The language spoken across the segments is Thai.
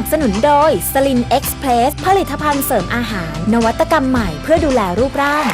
นับสนุนโดยสลินเอ็กซ์เพรสผลิตภัณฑ์เสริมอาหาร นวัตกรรมใหม่เพื่อดูแลรูปร่าง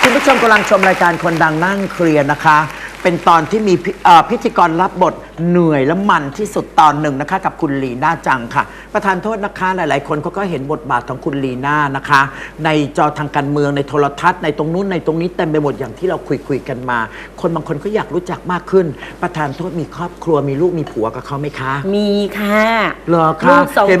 คุณผู้ชมกำลังชมรายการคนดังนั่งเคลียร์นะคะ เป็นตอนที่มีพิเอ่อพิธีกรรับบทเหนื่อยและมันที่สุดตอนหนึ่งนะคะ กับคุณลีน่าจังค่ะ ประธานโทษนะคะหลาย ๆ คนเขาก็เห็นบทบาทของคุณลีน่านะคะ ในจอทางการเมืองในโทรทัศน์ในตรงนู้นในตรงนี้เต็มไปหมดอย่างที่เราคุยคุยๆกันมา คนบางคนก็อยากรู้จักมากขึ้น ประธานโทษมีครอบครัวมีลูกมีผัวกับเขาไหมคะ มีค่ะ เหรอลูคะกสองเห็น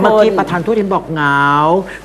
เมื่อกี้คน ประธานโทษเห็นบอกเหงา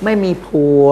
ไม่มีผัว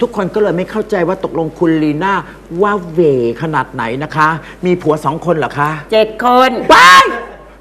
ทุกคนก็เลยไม่เข้าใจว่าตกลงคุณลีน่าว่าเหวขนาดไหนนะคะ มีผัวสองคนเหรอคะเจ็ดคนว้าย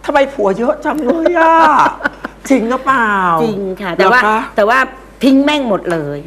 ทำไมผัวเยอะจังเลยอะจริงหรือเปล่าจริงค่ะ แต่ว่าเหรอคะแต่ว่าทิ้งแม่งหมดเลย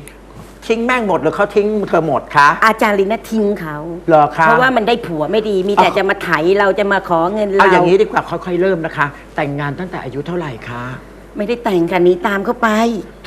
ทิ้งแม่งหมดหรือเขาทิ้งเธอหมดคะอาจารย์ลิน่าทิ้งเขาเหรอคะ เพราะว่ามันได้ผัวไม่ดีมีแต่อ๋อจะมาไถเราจะมาขอเงินเอาเราอย่างนี้ดีกว่าค่อยๆเริ่มนะคะ แต่งงานตั้งแต่อายุเท่าไหร่คะ ไม่ได้แต่งค่ะหนี้ตามเขาไป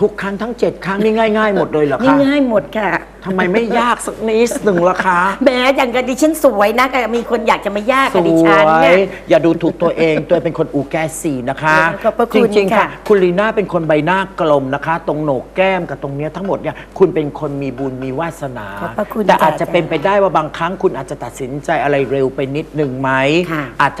ทุกครั้งทั้งเจ็ดครั้งนี่ง่าย ๆ หมดเลยเหรอนี่คะง่ายหมดค่ะทำไมไม่ยากสักนิดหนึ่งล่ะคะแม้อย่างกับดิฉันสวยนะแต่มีคนอยากจะมายากสกับดิวฉันเนี่ย ยอย่าดูถูกตัวเองตัวเองเป็นคนอูแกสีนะคะขอบพระคุจณริงๆค่ะ ค่ะ คุณลีน่าเป็นคนใบหน้ากลมนะคะ ตรงโหนกแก้มกับตรงเนี้ยทั้งหมดเนี่ยคุณเป็นคนมีบุญมีวาสนา ขอบพระคุณแต่อาจจะจ้ะเป็นไปได้ว่าบางครั้งคุณอาจจะตัดสินใจอะไรเร็วไปนิดหนึ่งไหมค่ะอาจจ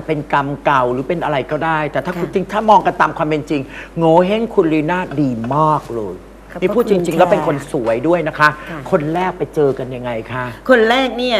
ะเป็นกรรมเก่าหรือเป็นอะไรก็ได้ แต่ถ้าค่ะคุณจริงถ้ามองกันตามความเป็นจริงโง่เฮงคุณลีน่าดีมากเลย ขอบพระนี่พูดจริงคุณๆแล้วเป็นค่ะคนสวยด้วยนะคะ ค่ะ คนแรกไปเจอกันยังไงคะ คนแรกเนี่ย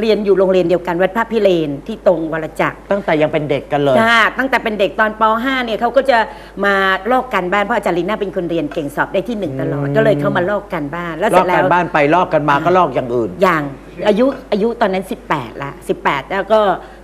เรียนอยู่โรงเรียนเดียวกันวัดพระพิเรนที่ตรงวรจักรตั้งแต่ยังเป็นเด็กกันเลยจ้าตั้งแต่เป็นเด็กตอนป .5 เนี่ยเขาก็จะมาลอกกันบ้านเพราะอาจารย์ลีน่าเป็นคนเรียนเก่งสอบได้ที่หนึ่งตลอด อืม ก็เลยเขามาลอกกันบ้านแล้วลเสร็อกจแล้กันวบ้านไปลอกกันมาก็ลอกอย่างอื่น อย่างอายุอายุตอนนั้น 18ละ18 แล้วก็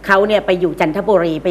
เขาเนี่ยไปอยู่จันทบุรีไป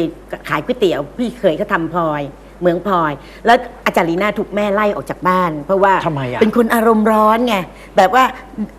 ขายก๋วยเตี๋ยว พี่เคยเขาทำพลอย เมืองพลอย แล้วอาจารย์ลีน่าถูกแม่ไล่ออกจากบ้าน เพราะว่าทำไมอะ เป็นคนอารมณ์ร้อนไงแบบว่า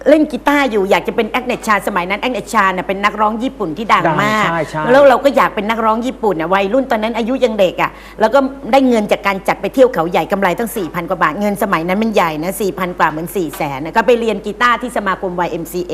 เล่นกีตาร์อยู่อยากจะเป็นแอคเนชชาสมัยนั้นแอคเนชชาเนี่ยเป็นนักร้องญี่ปุ่นที่ดังดังมากใช่ใช่ แล้วเราก็อยากเป็นนักร้องญี่ปุ่นอะวัยรุ่นตอนนั้นอายุยังเด็กอะแล้วก็ได้เงินจากการจัดไปเที่ยวเขาใหญ่กำไรตั้ง4,000กว่าบาทเงินสมัยนั้นมันใหญ่นะ4,000กว่าเหมือน4 0 0แสนนะก็ไปเรียนกีตาร์ที่สมาคม YMCA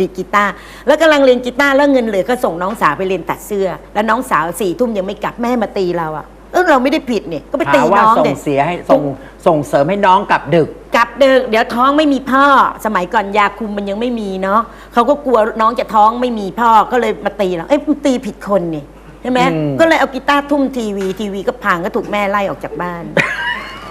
ดีดกีตาร์แล้วกำลังเรียนกีตาร์แล้วเงินเหลือก็ส่งน้องสาวไปเรียนตัดเสื้อ แล้วน้องสาวสี่ทุ่มยังไม่กลับแม่มาตีเราอะ เออเราไม่ได้ผิดเนี่ยก็ไปตีหาว่าน้องส่งเด็ก เสียให้ส่งส่งเสริมให้น้องกลับดึก กลับเดิกเดี๋ยวท้องไม่มีพ่อ สมัยก่อนยาคุมมันยังไม่มีเนาะเขาก็กลัวน้องจะท้องไม่มีพ่อก็เลยมาตีเราเอ้ยมึงตีผิดคนนี่ใช่ไหมอืม ก็เลยเอากีตาร์ทุ่มทีวีทีวีก็พังก็ถูกแม่ไล่ออกจากบ้าน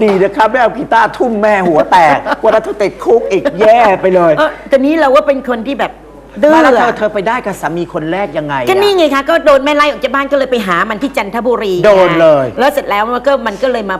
นี่นะครับไม่เอากีตาร์ทุ่มแม่หัวแตกวันนั้นเธอติดคุกอีกแย่ไปเลย เออตอนนี้เราก็เป็นคนที่แบบ ดื้อมาแล้วเธออะเธอไปได้กับสามีคนแรกยังไงอะ ก็นี่ไงคะก็โดนแม่ไล่ออกจากบ้านก็เลยไปหามันที่จันทบุรีโดนเลย แล้วเสร็จแล้วมันก็มันก็เลยมา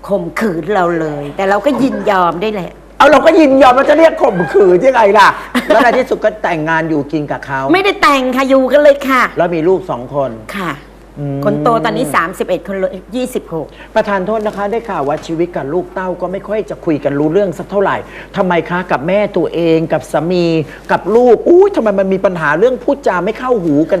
ข่มขืนเราเลย แต่เราก็ยินยอมได้แหละ เอาเราก็ยินยอมเราจะเรียกข่มขืนยังไงล่ะ แล้วในที่สุดก็แต่งงานอยู่กินกับเขาไม่ได้แต่งค่ะอยู่กันเลยค่ะ แล้วมีลูกสองคน ค่ะอืม คนโตตอนนี้ 31 คนเล็ก26 ประธานโทษนะคะ ได้ข่าวว่าชีวิตกับลูกเต้าก็ไม่ค่อยจะคุยกันรู้เรื่องสักเท่าไหร่ทำไมคะกับแม่ตัวเองกับสามีกับลูกอุ้ยทำไมมันมีปัญหาเรื่องพูดจาไม่เข้าหูกัน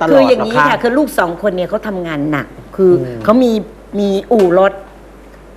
ตลอดคืออย่างเหรนี้คะค่ะคือลูกสองคนเนี่ยเขาทำงานหนัก คืออเขามีมีอู่รถ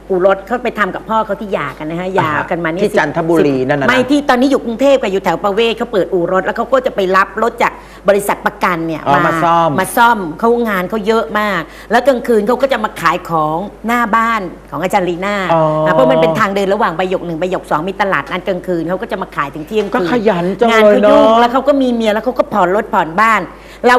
อู่รถเขาไปทำกับพ่อเขาที่หย่ากันนะฮะหย่ากันมาเนี่ยที่สิบจันทบุรีนั่นน่ะนะไม่ที่ตอนนี้อยู่กรุงเทพกับอยู่แถวประเวศเขาเปิดอู่รถ แล้วเขาก็จะไปรับรถจากบริษัทประกันเนี่ยอ๋อมาซ่อมมาซ่อมเขางานเขาเยอะมาก แล้วกลางคืนเขาก็จะมาขายของหน้าบ้านของอาจารย์ลีน่าอ๋อนะเพราะมันเป็นทางเดินระหว่างใบหยกหนึ่งใบหยกสองมีตลาดนัดกลางคืนเขาก็จะมาขายถึงเที่ยงคืนก็ขยันจังงานเลยเขายุ่งเนอะแล้วเขาก็มีเมียแล้วเขาก็ผ่อนรถผ่อนบ้าน เรา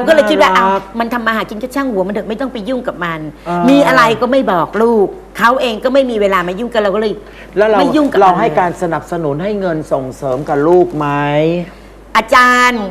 ก็เลยคิดว่าน่ารักเอามันทำมาหากินก็ช่างหัวมันเถอะไม่ต้องไปยุ่งกับมันอ่ามีมีอะไรก็ไม่บอกลูก เขาเองก็ไม่มีเวลามายุ่งกันเราก็เลยแล้วเราไม่ยุ่งกับเรามันให้ลยการสนับสนุนให้เงินส่งเสริมกับลูกไหมอาจารย์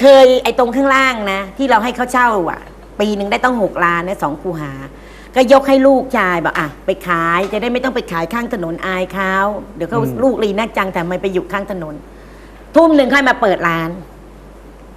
เคยไอ้ตรงข้างล่างนะ ที่เราให้เขาเช่าอะ ปีหนึ่งได้ต้องหกล้านนะสองคูหา ก็ยกให้ลูกชายบอกอะไปขายจะได้ไม่ต้องไปขายข้างถนนอายเขาเดี๋ยวเขาอืมลูกลีน่าจังแต่ทำไมไปอยู่ข้างถนน ทุ่มหนึ่งค่อยมาเปิดร้าน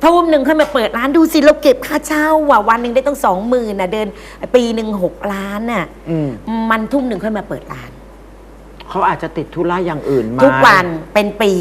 ทุ่มหนึ่งค่อยมาเปิดร้านดูสิเราเก็บค่าเช่าว่ะวันหนึ่งได้ต้องสองหมื่นน่ะ เดินปีหนึ่งหกล้านน่ะอืมมันทุ่มหนึ่งค่อยมาเปิดร้าน เขาอาจจะติดธุระอย่างอื่นมาทุกวันเป็นปี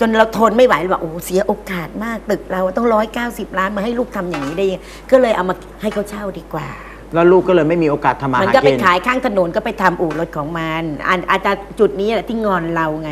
จนเราทนไม่ไหวเลยบอกโอ้โหเสียโอกาสมากตึกเราต้องร้อยเก้าสิบล้านมาให้ลูกทำอย่างนี้ได้ยังไงก็เลยเอามาให้เขาเช่าดีกว่า แล้วลูกก็เลยไม่มีโอกาสทำมามันหาก็ไปกินขายข้างถนนก็ไปทำอู่รถของมันอาอาจจะจุดนี้แหละที่งอนเราไง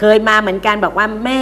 เคยมาเหมือนกันบอกว่าแม่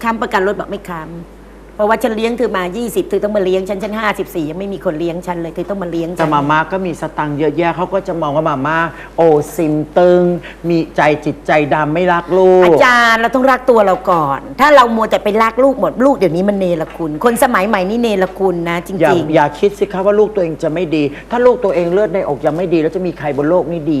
ค้ำประกันรถบอกไม่ค้ำเพ ราะว่าฉันเลี้ยงเธอมา 20เธอต้องมาเลี้ยงฉันฉัน54 ยังไม่มีคนเลี้ยงฉันเลยเธอต้องมาเลี้ยงแต่ฉันมาม่าก็มีสตังค์เยอะแยะเขาก็จะมองว่ามาม่าโอ้ซิมตึง มีใจจิตใจดำไม่รักลูก อาจารย์เราต้องรักตัวเราก่อน ถ้าเรามัวแต่ไปรักลูกหมดลูกเดี๋ยวนี้มันเนรคุณ คนสมัยใหม่นี่เนรคุณนะ จอย่าริง อย่าคิดสิคะว่าลูกตัวเองจะไม่ดี ถ้าลูกตัวเองเลือดในอกยังไม่ดี แล้วจะมีใครบนโลกนี้ดี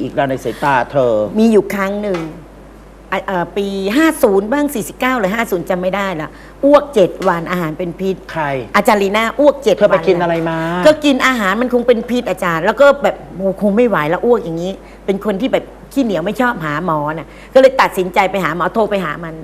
อีกแล้วในสายตาเธอ ๆ มีอยู่ครั้งหนึ่งอะเอ่อ ปี 50 บ้าง 49 หรือ 50จำไม่ได้ละอ้วก 7 วันอาหารเป็นพิษ ใครอาจารย์ลีน่าอ้วกเจ็ดเธอไปวันกินอะไรมา ก็กินอาหารมันคงเป็นพิษอาจารย์ แล้วก็แบบโอ้คงไม่ไหวแล้วอ้วกอย่างนี้ เป็นคนที่แบบขี้เหนียวไม่ชอบหาหมอน่ะ ก็เลยตัดสินใจไปหาหมอโทรไปหามัน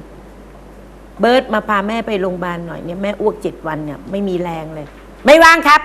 เบิร์ตมาพาแม่ไปโรงพยาบาลหน่อยเนี่ยแม่อ้วกเจ็ดวันเนี่ยไม่มีแรงเลย ไม่ว่างครับ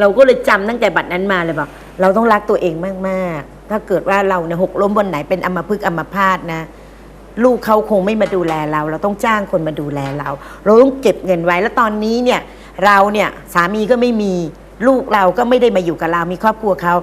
เราก็เลยจำตั้งแต่บัดนั้นมาเลยบอกเราต้องรักตัวเองมากๆ ถ้าเกิดว่าเราเนี่ยหกล้มบนไหนเป็นอัมพฤกษ์อัมพาตนะ ลูกเขาคงไม่มาดูแลเรา เราต้องจ้างคนมาดูแลเรา เราต้องเก็บเงินไว้แล้วตอนนี้เนี่ยเราเนี่ยสามีก็ไม่มีลูกเราก็ไม่ได้มาอยู่กับเรา มีครอบครัวเขา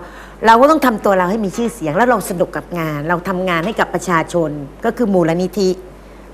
เราก็ต้องทำตัวเราให้มีชื่อเสียง แล้วเราสนุกกับงาน เราทำงานให้กับประชาชนก็คือมูลนิธิ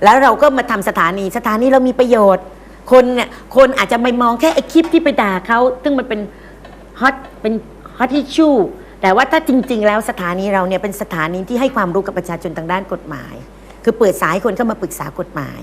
แล้วเราก็มาทำสถานีสถานีเรามีประโยชน์ คนเนี่ยคนอาจจะไม่มองแค่ไอคลิปที่ไปด่าเขาซึ่งมันเป็นฮอตเป็นฮอตทิชชู่ แต่ว่าถ้าจริง ๆ แล้วสถานีเราเนี่ยเป็นสถานีที่ให้ความรู้กับประชาชนทางด้านกฎหมาย คือเปิดสายให้คนเข้ามาปรึกษากฎหมาย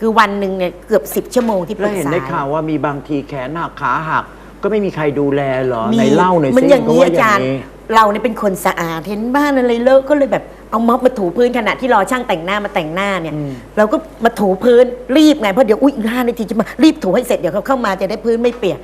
คือวันหนึ่งเนี่ยเกือบสิบชั่วโมงที่ปแล้วรึกเห็นษาได้ข่าวว่ามีบางทีแขนหักขาหัก ก็ไม่มีใครดูแลเหรอมีไหนเล่าหน่อยมันสิอย่างก็นี้ว่าอาอย่าจางรย์นี้เราเนี่ยเป็นคนสะอาดเห็นบ้านอะไรเลอะก็เลยแบบเอาม็อบมาถูพื้นขณะที่รอช่างแต่งหน้ามาแต่งหน้าเนี่ยอืมเราก็มาถูพื้นรีบไงเพราะเดี๋ยวอุ้ยอีกห้านาทีจะมารีบถูให้เสร็จเดี๋ยวเขาเข้ามาจะได้พื้นไม่เปียก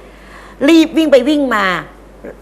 รีบวิ่งไปวิ่งมา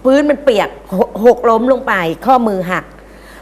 พื้นมันเปียกหกหกล้มลงไป ข้อมือหัก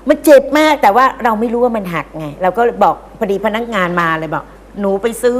มันเจ็บมากแต่ว่าเราไม่รู้ว่ามันหักไง เราก็บอกพอดีพนักงานมาเลยบอก หนูไปซื้อ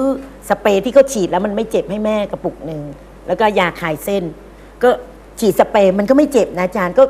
สเปรย์ที่เขาฉีดแล้วมันไม่เจ็บให้แม่กระปุกหนึ่งแล้วก็ยาคลายเส้น ก็ฉีดสเปรย์มันก็ไม่เจ็บนะอาจารย์ก็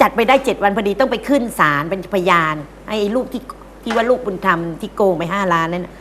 จัดไปได้เจ็ดวันพอดีต้องไปขึ้นศาลเป็นพยานไอ้ลูกที่ที่ว่าลูกบุญธรรมที่โกงไปห้าล้านนั่นนะ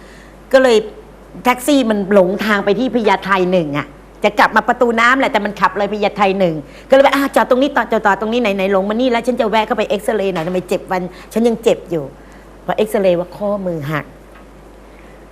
ก็เลยแท็กซี่มันหลงทางไปที่พญาไทหนึ่งอะ จะกลับมาประตูน้ำแหละแต่มันขับเลยพญาไทหนึ่งก็เลยไปอะจอดตรงนี้ต่อจอดต่อตรงนี้ไหนไหนลงมานี่แล้วฉันจะแวะเข้าไปเอ็กซเรย์หน่อยทำไมเจ็บวัน ฉันยังเจ็บอยู่พอเอ็กซเรย์ว่าข้อมือหัก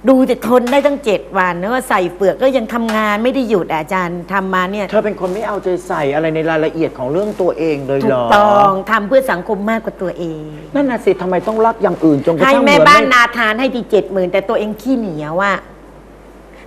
ดูจะทนได้ตั้งเจ็ดวันนะว่าใส่เปลือกก็ยังทำงานไม่ได้หยุดอาจารย์ทำมาเนี่ย เธอเป็นคนไม่เอาใจใส่อะไรในรายละเอียดของเรื่องตัวเองเลยถูเหรกอ ต้องทำเพื่อสังคมมากกว่าตัวเอง นั่นน่ะสิทำไมต้องรักอย่างอื่นจนกระให้ทั่งเหแม่มือนบ้านไม่นาทานให้ทีเจ็ดหมื่นแต่ตัวเองขี้เหนียวว่า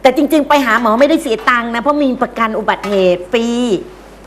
แต่จริง ๆ ไปหาหมอไม่ได้เสียตังค์นะ เพราะมีประกันอุบัติเหตุฟรี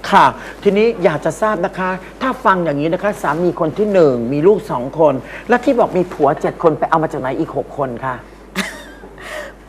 ค่ะ ทีนี้อยากจะทราบนะคะ ถ้าฟังอย่างนี้นะคะ สามีคนที่หนึ่งมีลูกสองคน และที่บอกมีผัวเจ็ดคนไปเอามาจากไหนอีกหกคนคะ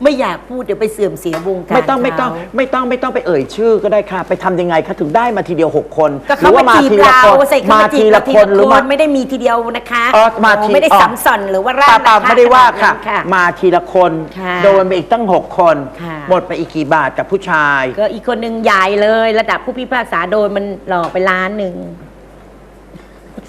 ไม่อยากพูดเดี๋ยวไปเสื่อมเสียวงการไม่ต้องไม่ต้องเขาไม่ต้องไม่ต้องไปเอ่ยชื่อก็ได้ค่ะ ไปทำยังไงคะถึงได้มาทีเดียวหกคนก็หเขาว่ามาจีบทีละเราคนใส่เขามาจีบทีเราละทีคนละหรือคมา นไม่ได้มีทีเดียวนะคะเออมาทีไม่ได้อ๋อ สัมสอนหรือว่าร่าป้างเปล่านะคะไม่ได้ว่าค่ะ ขนดนั้น มาทีละคนค่ะโดนไปอีกตั้งหกคน ค่ะ หมดไปอีกกี่บาทกับผู้ชาย ก็อีกคนหนึ่งใหญ่เลยระดับผู้พิพากษาโดนมันหลอกไปล้านหนึ่ง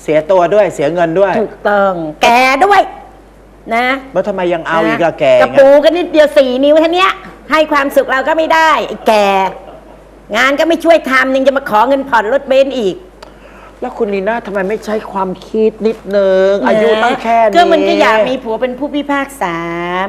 เสียตัวด้วยเสียเงินด้วย ถูกต้องแกด้วย นะแล้วทำไมยังเอาอีกละนะแกกระปูกันนิดเดียวสี่นิ้วเท่านี้ให้ความสุขเราก็ไม่ได้ไอ้แก งานก็ไม่ช่วยทำยังจะมาขอเงินผ่อนรถเบนซ์อีก แล้วคุณนีน่าทำไมไม่ใช้ความคิดนิดนึง อายุตั้งแค่นี้ก็มันก็อยากมีผัวเป็นผู้พิพากษา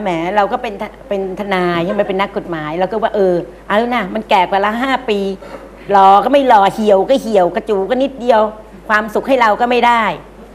แหมเราก็เป็นทเป็นทนายใช่ไหมเป็นนักกฎหมายเราก็ว่าเออเอานะมันแก่กว่าละห้าปีหล่อก็ไม่หล่อเหี่ยวก็เหี่ยวกระจูก็นิดเดียว ความสุขให้เราก็ไม่ได้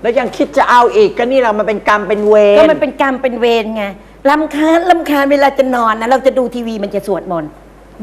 แล้วยังคิดจะเอาอีกก็นี่เรามันเป็นกรรมเป็นเวรก็มันเป็นกรรมเป็นเวรไงลำคาญลำคาญเวลาจะนอนนะเราจะดูทีวีมันจะสวดมนต์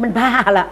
มันบ้าละ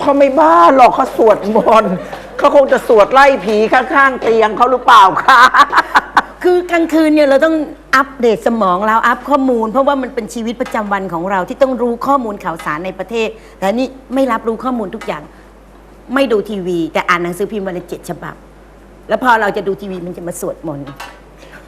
เขาไม่บ้าหรอกเขาสวดมนต์เขาคงจะสวดไล่ผีข้างๆเตียงเขาหรือเปล่าคะคือกลางคืนเนี่ยเราต้องอัปเดตสมองเราอัพข้อมูล เพราะว่ามันเป็นชีวิตประจำวันของเราที่ต้องรู้ข้อมูลข่าวสารในประเทศ แต่นี่ไม่รับรู้ข้อมูลทุกอย่าง ไม่ดูทีวี แต่อ่านหนังสือพิมพ์วันละเจ็ดฉบับ แล้วพอเราจะดูทีวีมันจะมาสวดมนต์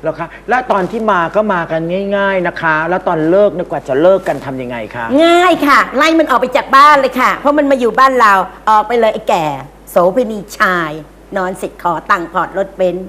เหรอคะแล้วตอนที่มาก็มากันง่าย ๆนะคะ แล้วตอนเลิกเนี่ยกว่าจะเลิกกันทำยังไงคะ ง่ายค่ะ ไล่มันออกไปจากบ้านเลยค่ะ เพราะมันมาอยู่บ้านเราออกไปเลยไอ้แก่ โสเภณีชาย นอนเสร็จขอตังค์พอร์ตรถเบนซ์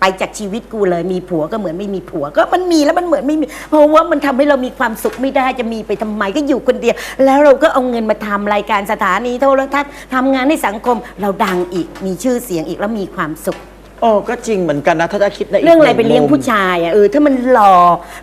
ไปจากชีวิตกูเลยมีผัวก็เหมือนไม่มีผัว ก็มันมีแล้วมันเหมือนไม่มี เพราะว่ามันทำให้เรามีความสุขไม่ได้จะมีไปทำไมก็อยู่คนเดียว แล้วเราก็เอาเงินมาทำรายการสถานีโทรทัศน์ทำงานให้สังคมเราดังอีกมีชื่อเสียงอีกแล้วมีความสุข โอ้ก็จริงเหมือนกันนะ ถ้าจะคิดในกเรื่องอะไรหไปนึ่เลี้ยงมุมผู้ชายอะเออถ้ามันหล่อ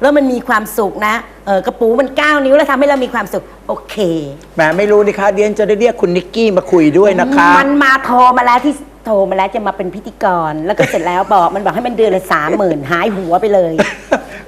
แล้วมันมีความสุขนะเออกระปูมันก้าวนิ้วแล้วทำให้เรามีความสุขโอเค แหมไม่รู้นี่คะเดียนจะได้เรียกคุณนิกกี้มาคุยด้วยนะคะ มันมาโทรมาแล้วที่ โทรมาแล้วจะมาเป็นพิธีกร แล้วก็เสร็จแล้วบอกมันบอกให้มันเดือนละสามหมื่นหายหัวไปเลย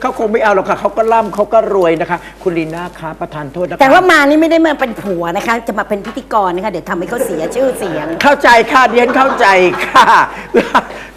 เขาคงไม่เอาหรอกค่ะเขาก็ร่ำเขาก็รวยนะคะ คุณลีน่าคะประธานโทษนะคะแต่ว่ามานี่ไม่ได้มาเป็นผัวนะคะ จะมาเป็นพิธีกรนะคะเดี๋ยวทำให้เขาเสียชื่อเสียง เข้าใจค่ะเดียนเข้าใจค่ะ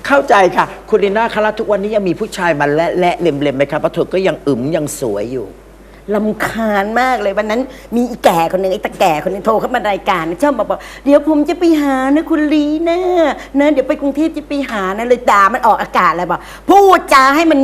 เข้าใจค่ะ คุณลีน่าคะแล้วทุกวันนี้ยังมีผู้ชายมาและและเล็มๆไหมคะเพราะเธอก็ยังอึมยังสวยอยู่ ลำคาญมากเลยวันนั้นมีอีแก่คนหนึ่งไอ้ตาแก่คนหนึงโทรเข้ามารายการชอบมาบอกเดี๋ยวผมจะไปหานะคุณลีนะนะเดี๋ยวไปกรุงเทพจะไปหานะเลยด่ามันออกอากาศเลยบอกพูดจาให้มัน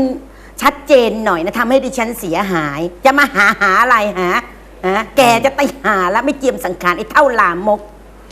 ชัดเจนหน่อยนะทำให้ดิฉันเสียหาย จะมาหาหาอะไรหาฮะแกจะไปหาแล้วไม่เจียมสังขารไอ้เท่าลามก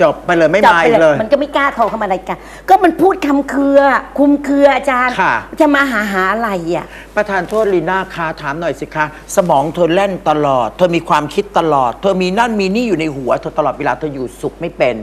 จบไปเลยไม่จับมาไปอีกเลย มันก็ไม่กล้าโทรเข้ามารายการก็มันพูดคำเครือ คุมเครืออาจารย์ค่ะ จะมาหาหาอะไรอะ ประธานโทษลีน่าคะถามหน่อยสิคะ สมองเธอแล่นตลอด เธอมีความคิดตลอด เธอมีนั่นมีนี่อยู่ในหัว เธอตลอดเวลาเธออยู่สุขไม่เป็น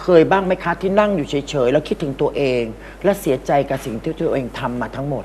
เคยบ้างไหมคะที่นั่งอยู่เฉยๆ แล้วคิดถึงตัวเอง และเสียใจกับสิ่งที่ตัวเองทำมาทั้งหมด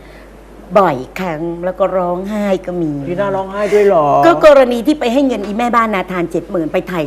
บ่อยครั้งแล้วก็ร้องไห้ก็มี ลีน่าร้องไห้ด้วยเหรอ ก็กรณีที่ไปให้เงินอีแม่บ้านนาทานเจ็ดหมื่นไปไถ่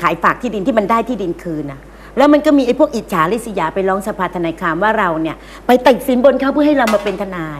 ขายฝากที่ดินที่มันได้ที่ดินคืนนะแล้วมันก็มีไอ้พวกอิจฉาริษยาไปร้องสภาทนายความว่าเราเนี่ยไปติดสินบนเขาเพื่อให้เรามาเป็นทนาย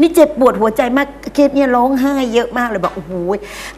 นี่เจ็บปวดหัวใจมากเคสเนี่ยร้องไห้เยอะมากเลยบอกโอ้โห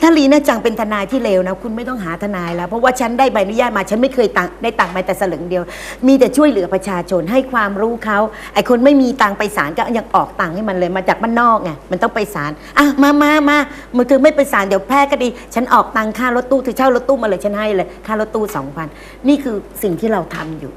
ถ้าลีน่าจังเป็นทนายที่เลวนะ คุณไม่ต้องหาทนายแล้ว เพราะว่าฉันได้ใบอนุญาตมาฉันไม่เคยตังได้ตังค์มาแต่สลึงเดียว มีแต่ช่วยเหลือประชาชนให้ความรู้เขาไอคนไม่มีตังค์ไปศาลก็ยังออกตังค์ให้มันเลยมาจากบ้านนอกไงมันต้องไปศาลอะมามามามือเธอไม่ไปศาลเดี๋ยวแพ้ก็ดี ฉันออกตังค่ารถตู้เธอเช่ารถตู้มาเลยฉันให้เลยค่ารถตู้สองพันนี่คือสิ่งที่เราทำอยู่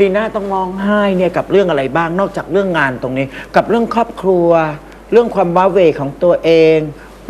ลีน่าต้องร้องไห้เนี่ยกับเรื่องอะไรบ้างนอกจากเรื่องงานตรงนี้ กับเรื่องครอบครัว เรื่องความว้าเหวของตัวเอง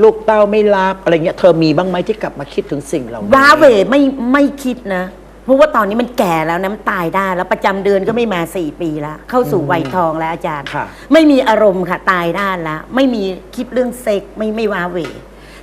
ลูกเต้าไม่รักอะไรเงี้ยเธอมีบ้างไหมที่กลับมาคิดถึงสิ่งเหล่านี้ว้าเหวไม่ไม่คิดนะ เพราะว่าตอนนี้มันแก่แล้วนะมันตายได้แล้วประจำเดือนก็ไม่มาสี่ปีแล้วเข้าสู่วัยทองแล้วอาจารย์ ค่ะ ไม่มีอารมณ์ค่ะตายด้านแล้วไม่มีคิดเรื่องเซ็กไม่ไม่ว้าเหว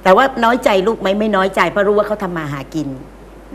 แต่ว่าน้อยใจลูกไหมไม่น้อยใจเพราะรู้ว่าเขาทำมาหากิน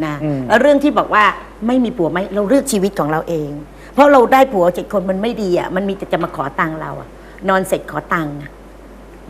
นะอืมแล้วเรื่องที่บอกว่าไม่มีผัวไหมเราเลือกชีวิตของเราเอง เพราะเราได้ผัวเจ็ดคนมันไม่ดีอะมันมีแต่จะมาขอตังค์เราอะ นอนเสร็จขอตังค์อะ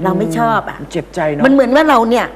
เราไม่ชอบอะเจ็บใจเนาะมันเหมือนว่าเราเนี่ย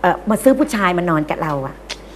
เอ่อมาซื้อผู้ชายมานอนกับเราอะ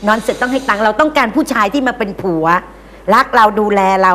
นอนเสร็จต้องให้ตังค์เราต้องการผู้ชายที่มาเป็นผัว รักเราดูแลเรา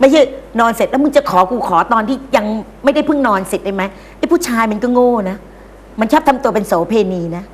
ไม่ใช่นอนเสร็จแล้วมึงจะขอกูขอตอนที่ยังไม่ได้เพิ่งนอนเสร็จได้ไหมไอ้ผู้ชายมันก็โง่นะมันชอบทำตัวเป็นโสเพณีนะ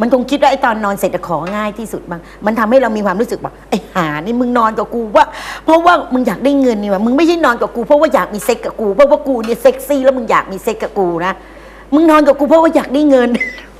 มันคงคิดว่าไอ้ตอนนอนเสร็จจะของ่ายที่สุดบ้างมันทำให้เรามีความรู้สึกว่าไอ้หานี่มึงนอนกับกูว่า เพราะว่ามึงอยากได้เงินนี่วะมึงไม่ใช่นอนกับกูเพราะว่าอยากมีเซ็กกับกูเพราะว่ากูเนี่ยเซ็กซี่แล้วมึงอยากมีเซ็กกับกูนะมึงนอนกับกูเพราะว่าอยากได้เงิน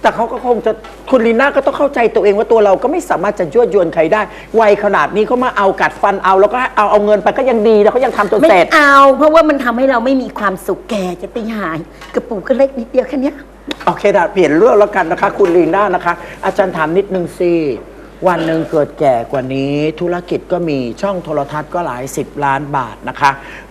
แต่เขาก็คงจะคุณลีน่าก็ต้องเข้าใจตัวเองว่าตัวเราก็ไม่สามารถจะยั่วยวนใครได้วัยขนาดนี้เขามาเอากัดฟันเอาแล้วก็เอาเอาเงินไปก็ยังดีแล้วเขายังทำจนไม่เสร็จ เอา เพราะว่ามันทำให้เราไม่มีความสุขแก่จะไปหายกระปุกก็เล็กนิดเดียวแค่เนี้ย โอเคดาเปลี่ยนเรื่องแล้วกันนะคะ คุณลีน่านะคะ อาจารย์ถามนิดนึงสิ วันหนึ่งเกิดแก่กว่านี้ ธุรกิจก็มีช่องโทรทัศน์ก็หลายสิบล้านบาทนะคะ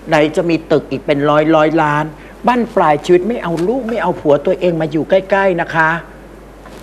ไหนจะมีตึกอีกเป็นร้อยร้อยล้าน บ้านปลายชีวิตไม่เอาลูกไม่เอาผัวตัวเองมาอยู่ใกล้ ๆนะคะ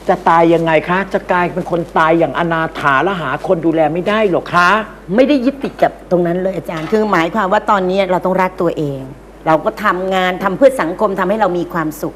จะตายยังไงคะ จะกลายเป็นคนตายอย่างอนาถาและหาคนดูแลไม่ได้หรอกคะ ไม่ได้ยึดติดกับตรงนั้นเลยอาจารย์ คือหมายความว่าตอนนี้เราต้องรักตัวเอง เราก็ทำงานทำเพื่อสังคมทำให้เรามีความสุข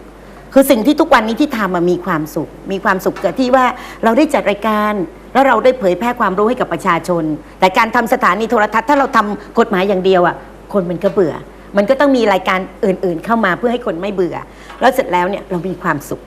คือสิ่งที่ทุกวันนี้ที่ทำมามีความสุข มีความสุขเกิดที่ว่าเราได้จัดรายการ แล้วเราได้เผยแพร่ความรู้ให้กับประชาชน แต่การทำสถานีโทรทัศน์ถ้าเราทำกฎหมายอย่างเดียวอะคนมันก็เบื่อ มันก็ต้องมีรายการอื่น ๆ เข้ามาเพื่อให้คนไม่เบื่อ แล้วเสร็จแล้วเนี่ยเรามีความสุข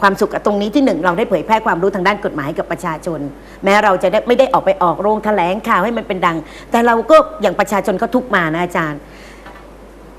ความสุขกับตรงนี้ที่หนึ่งเราได้เผยแพร่ความรู้ทางด้านกฎหมายให้กับประชาชน แม้เราจะได้ไม่ได้ออกไปออกโรงแถลงข่าวให้มันเป็นดัง แต่เราก็อย่างประชาชนก็ทุกข์มานะอาจารย์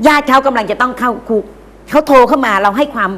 ญาติเขากำลังจะต้องเข้าคุกเขาโทรเข้ามาเราให้ความ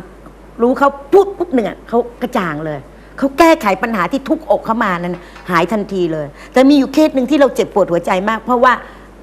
รู้เขาพูดปุ๊บหนึ่งอะเขากระจ่างเลย เขาแก้ไขปัญหาที่ทุกอกเขามานั้นหายทันทีเลย แต่มีอยู่เคสหนึ่งที่เราเจ็บปวดหัวใจมาก เพราะว่า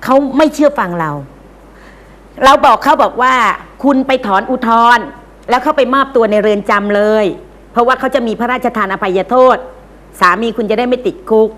เขาไม่เชื่อฟังเรา เราบอกเขาบอกว่า คุณไปถอนอุทธรณ์แล้วเขาไปมอบตัวในเรือนจำเลย เพราะว่าเขาจะมีพระราชทานอภัยโทษ สามีคุณจะได้ไม่ติดคุก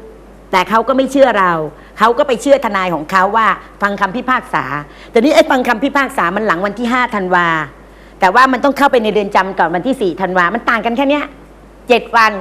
แต่เขาก็ไม่เชื่อเราเขาก็ไปเชื่อทนายของเขาว่า ฟังคำพิพากษาแต่นี้ไอ้ฟังคำพิพากษามันหลังวันที่5ธันวา แต่ว่ามันต้องเข้าไปในเรือนจำก่อนวันที่4ธันวา มันต่างกันแค่เนี้ยเจ็ดวัน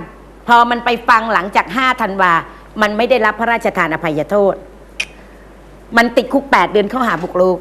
พอมันไปฟังหลังจาก5ธันวา มันไม่ได้รับพระราชทานอภัยโทษ มันติดคุก8เดือนเข้าหาบุกรุก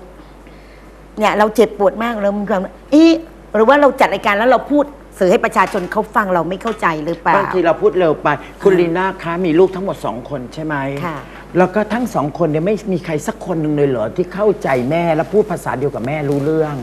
เนี่ยเราเจ็บปวดมากเรามีความเอ๊ะหรือว่าเราจัดรายการแล้วเราพูดสื่อให้ประชาชนเขาฟังเราไม่เข้าใจหรือเปล่าบางทีเราพูดเร็วไป คุณลีน่าคะมีลูกทั้งหมดสองคนใช่ไหมค่ะแล้วก็ทั้งสองคนเนี่ยไม่มีใครสักคนหนึ่งเลยเหรอที่เข้าใจแม่และพูดภาษาเดียวกับแม่รู้เรื่อง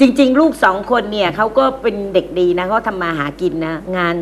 จริง ๆ ลูกสองคนเนี่ยเขาก็เป็นเด็กดีนะเขาทำมาหากินนะงาน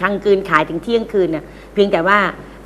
กลางคืนขายถึงเที่ยงคืนน่ะเพียงแต่ว่า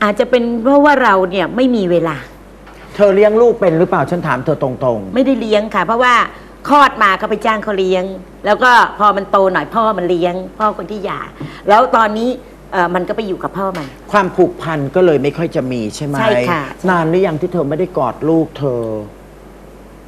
อาจจะเป็นเพราะว่าเราเนี่ยไม่มีเวลา เธอเลี้ยงลูกเป็นหรือเปล่าฉันถามเธอตรงไม่ได้เลี้ยงค่ะ เพราะว่าคลอดมาเขาไปจ้างเขาเลี้ยง แล้วก็พอมันโตหน่อยพ่อมันเลี้ยง พ่อคนที่หย่าแล้วตอนนี้เอ่อมันก็ไปอยู่กับพ่อมัน ๆ ความผูกพันก็เลยไม่ค่อยจะมีใช่ไหมใช่ค่ะ นานหรือยังที่เธอไม่ได้กอดลูกเธอ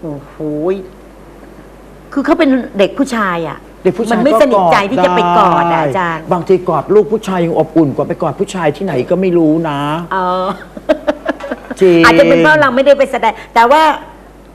โอ้โหย คือเขาเป็นเด็กผู้ชายอะ เด็กผู้ชายมันไม่ก็สนิทใจกอดที่จะไปกอดอะได้อาจารย์ บางทีกอดลูกผู้ชายยังอบอุ่นกว่าไปกอดผู้ชายที่ไหนก็ไม่รู้นะ เออจริง อาจจะเป็นเพราะเราไม่ได้ไปแสดง แต่ว่า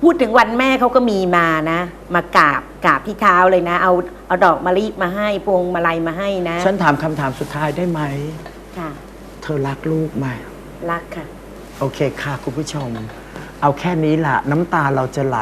พูดถึงวันแม่เขาก็มีมานะ มากราบกราบที่เท้าเลยนะ เอาเอาดอกมะลิมาให้พวงมาลัยมาให้นะฉันถามคำถามสุดท้ายได้ไหม ค่ะ เธอรักลูกไหม รักค่ะ โอเคค่ะ คุณผู้ชม เอาแค่นี้ละน้ำตาเราจะไหล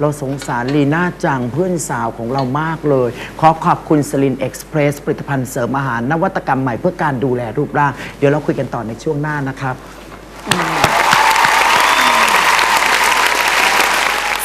เราสงสารลีน่าจังเพื่อนสาวของเรามากเลย ขอขอบคุณสลินเอ็กซ์เพรสผลิตภัณฑ์เสริมอาหาร นวัตกรรมใหม่เพื่อการดูแลรูปร่าง เดี๋ยวเราคุยกันต่อในช่วงหน้านะครับ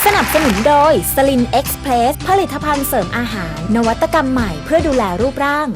สนับสนุนโดยสลินเอ็กซ์เพรสผลิตภัณฑ์เสริมอาหาร นวัตกรรมใหม่เพื่อดูแลรูปร่าง